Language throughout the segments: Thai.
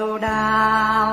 ดูดาว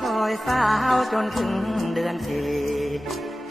คอยสาวจนถึงเดือนสี่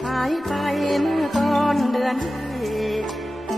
หายไปเมื่อตอนเดือนที่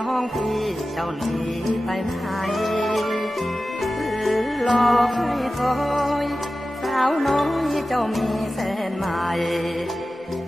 น้องพี่เจ้าหนีไปไหนหรือหลอกให้คอยสาวน้อยเจ้ามีแสนใหม่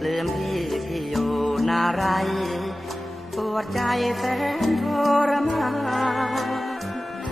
ลืมพี่ที่อยู่นาไรปวดใจแสนทรมาน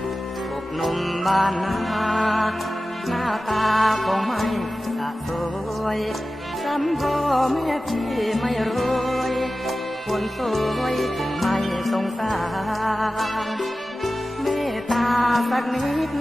อกนมบ้านนา หน้าตาคงไม่สะสวยซ้ำพ่อแม่พี่ไม่รวยคนสวยจึงไม่สงสารเมตตาสักนิด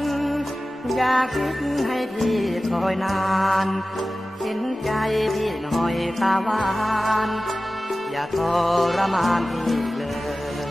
อยากคิดให้พี่คอยนานเห็นใจพี่หน่อยตาหวาน อย่าทรมานพี่เลย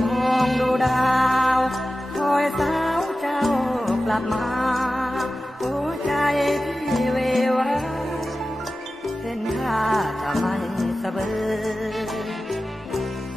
มองดูด ลับมาหัวใจพี่เววาเห็นท่าจะไม่สะเบอ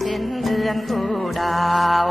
เห็นเดือนคู่ดาว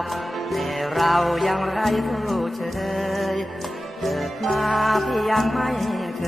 แต่เรายังไร้คู่เชยเกิดมาพี่ยังไม่เค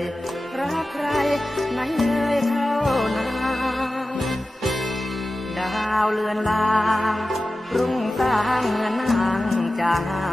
ย รักใครไหนเลยเท่านั้นดาวเลือนลาง รุ่งสร้างเหมือนนางจางหา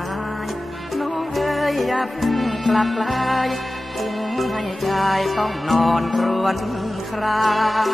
อยอย่าเพิ่งกลับกลายทิ้งให้ชายต้องนอนครวนคราง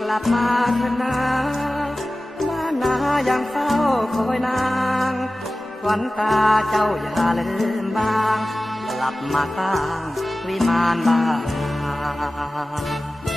กลับมาเถอนาบ้านนายังเฝ้าคอยนางขวัญตาเจ้าอย่าลืมบ้าง กลับมาสร้างวิมานบ้าน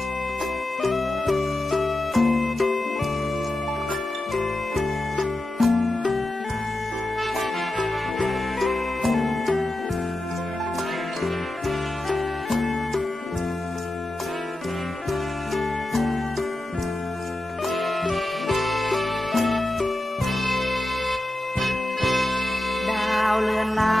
เลือนลา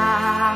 ง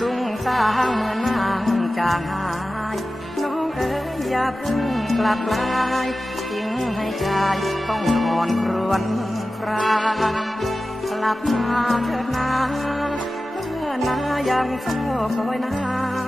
รุ่งสร้างเหมือนนางจางหาย น้องเอ๋ยอย่าพิ่งกลับลายทิ้งให้ชายต้องนอนครวนครางกลับมาเถิดนาเมื่อนายังเฝ้าคอยนาง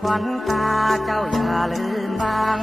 ขวัญตาเจ้าอย่าลืมบ้าง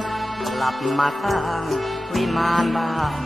กลับมาสร้างวิมานบ้าน